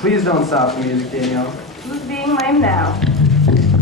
Please don't stop the music, Danielle. Who's being lame now?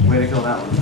Way to kill that one.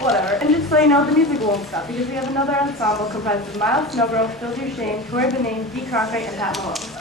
Whatever. And just so you know, the music won't stop because we have another ensemble comprised of Miles Snowgrove, Phil Duchesne, Tori Benin, Dee Crockett, and Pat Malone.